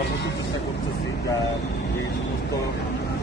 সর্বোচ্চ চেষ্টা করতেছি, যে সমস্ত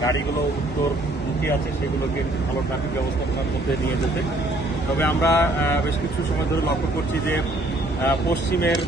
গাড়িগুলো উত্তরমুখী আছে, সেগুলোকে ভালো ট্রাফিক ব্যবস্থাপনার মধ্যে নিয়ে যেতে। তবে আমরা বেশ কিছু সময় ধরে লক্ষ্য করছি যে পশ্চিমের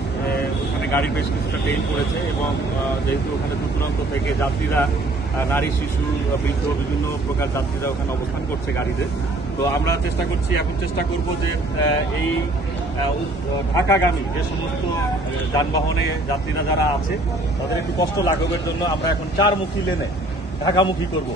ওখানে গাড়ি বেশ কিছুটা ট্রেন পড়েছে এবং যেহেতু ওখানে দূর দূরান্ত থেকে যাত্রীরা নারী, শিশু, বৃদ্ধ বিভিন্ন প্রকার যাত্রীরা ওখানে অবস্থান করছে গাড়িতে। তো আমরা চেষ্টা করছি, এখন চেষ্টা করব যে এই ঢাকাগামী যে সমস্ত যানবাহনে যাত্রীরা যারা আছে, তাদের একটু কষ্ট লাঘবের জন্য আমরা এখন চারমুখী লেনে ঢাকামুখী করব।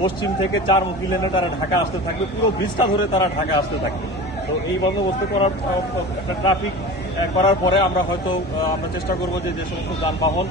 পশ্চিম থেকে চারমুখী লেনে তারা ঢাকা আসতে থাকবে, পুরো ব্রিজটা ধরে তারা ঢাকা আসতে থাকবে। তো এই বন্দোবস্ত করার একটা ট্রাফিক করার পরে আমরা হয়তো আমরা চেষ্টা করব যে যে সমস্ত যানবাহন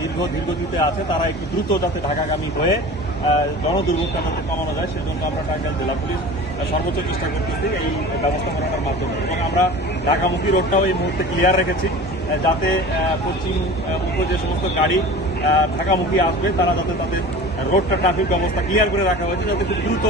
দীর্ঘ দীর্ঘদিতে আছে, তারা একটু দ্রুত যাতে ঢাকাগামী হয়ে আহ, জনদুর্ভোগটা যাতে কমানো যায় সেজন্য আমরা টাঙ্গাইল জেলা পুলিশ সর্বোচ্চ চেষ্টা করতেছি এই ব্যবস্থাপনাটার মাধ্যমে। এবং আমরা ঢাকামুখী রোডটাও এই মুহূর্তে ক্লিয়ার রেখেছি যাতে পশ্চিম উপর যে সমস্ত গাড়ি ঢাকামুখী আসবে, তারা যাতে তাদের রোডটা ট্রাফিক ব্যবস্থা ক্লিয়ার করে রাখা হয়েছে, যাতে খুব দ্রুত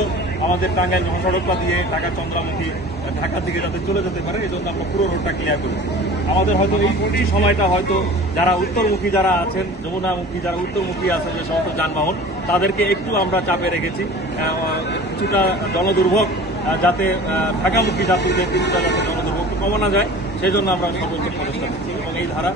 আমাদের টাঙ্গাইল মহাসড়কটা দিয়ে ঢাকা চন্দ্রামুখী ঢাকার দিকে যাতে চলে যেতে পারে এই জন্য আমরা পুরো রোডটা ক্লিয়ার করেছি। আমাদের হয়তো এই সময়টা হয়তো যারা উত্তরমুখী যারা আছেন, যমুনামুখী যারা উত্তরমুখী আছেন, যে সমস্ত যানবাহন, তাদেরকে একটু আমরা চাপে রেখেছি। কিছুটা জনদুর্ভোগ যাতে ঢাকামুখী যাত্রীদের কিছুটা যাতে জনদুর্ভোগটা কমানো যায়। সেই জন্য আমরা সর্বোচ্চ প্রচেষ্টা করছি। এবং এই ধারা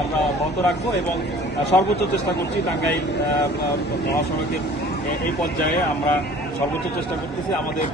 আমরা অব্যাহত রাখব এবং সর্বোচ্চ চেষ্টা করছি টাঙ্গাইল মহাসড়কের এই পর্যায়ে আমরা সর্বোচ্চ চেষ্টা করতেছি আমাদের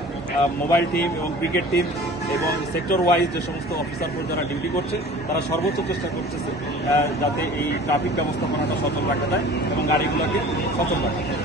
মোবাইল টিম এবং ক্রিকেট টিম এবং সেক্টর ওয়াইজ যে সমস্ত অফিসারগুলো যারা ডিউটি করছে, তারা সর্বোচ্চ চেষ্টা করতেছে যাতে এই ট্রাফিক ব্যবস্থাপনাটা সচল রাখা যায় এবং গাড়িগুলোকে সচল রাখা যায়।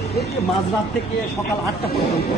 মাঝরাত থেকে সকাল আটটা পর্যন্ত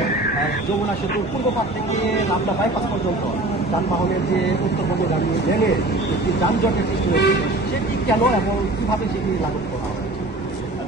যমুনা সেতুর পূর্ব পাশ থেকে রামদা বাইপাস পর্যন্ত যানবাহনের যে উত্তরবঙ্গ গাড়ি ভেঙে একটি যানজটের সৃষ্টি হয়েছে সেটি কেন এবং কীভাবে সেটি লাগু করা হয়?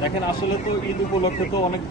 দেখেন, আসলে তো ঈদ উপলক্ষে তো অনেক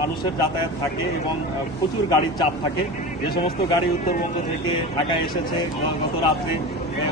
মানুষের যাতায়াত থাকে এবং প্রচুর গাড়ির চাপ থাকে। যে সমস্ত গাড়ি উত্তরবঙ্গ থেকে ঢাকায় এসেছে, গত রাত্রে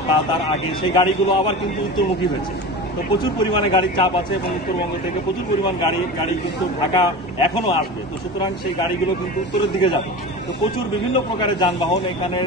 বা তার আগে। সেই গাড়িগুলো আবার কিন্তু উত্তরমুখী হয়েছে। তো প্রচুর পরিমাণে গাড়ির চাপ আছে এবং উত্তরবঙ্গ থেকে প্রচুর পরিমাণ গাড়ি গাড়ি কিন্তু ঢাকা এখনও আসবে। তো সুতরাং সেই গাড়িগুলো কিন্তু উত্তরের দিকে যাবে। তো প্রচুর বিভিন্ন প্রকারের যানবাহন এখানে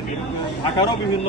ঢাকারও বিভিন্ন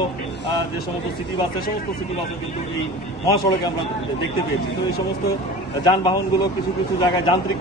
যে সমস্ত সিটি বাস সে সমস্ত সিটি বাসও কিন্তু এই মহাসড়কে আমরা দেখতে পেয়েছি। তো এই সমস্ত যানবাহনগুলো কিছু কিছু জায়গায় যান্ত্রিক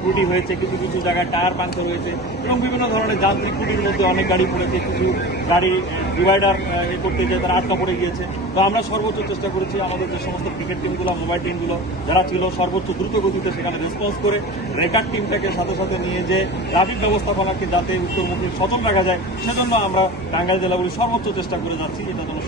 ত্রুটি হয়েছে, কিছু কিছু জায়গায় টায়ার পাংচার হয়েছে এবং বিভিন্ন ধরনের যান্ত্রিক ত্রুটির মধ্যে অনেক গাড়ি পড়েছে, কিছু গাড়ি ডিভাইডার এ করতে গিয়ে তারা আটকা পড়ে গিয়েছে। তো আমরা সর্বোচ্চ চেষ্টা করেছি আমাদের যে সমস্ত ক্রিকেট টিমগুলো মোবাইল টিমগুলো যারা ছিল সর্বোচ্চ দ্রুত গতিতে সেখানে রেসপন্স করে রেকার্ড টিমটাকে সাথে সাথে নিয়ে যে ট্রাফিক ব্যবস্থাপনাকে যাতে উত্তরমুখী সচল রাখা যায়, সেজন্য আমরা টাঙ্গাইল জেলাগুলি সর্বোচ্চ চেষ্টা করে যাচ্ছি। এটা যেন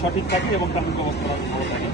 সঠিক থাকে এবং ট্রাফিক ব্যবস্থা ভালো থাকে।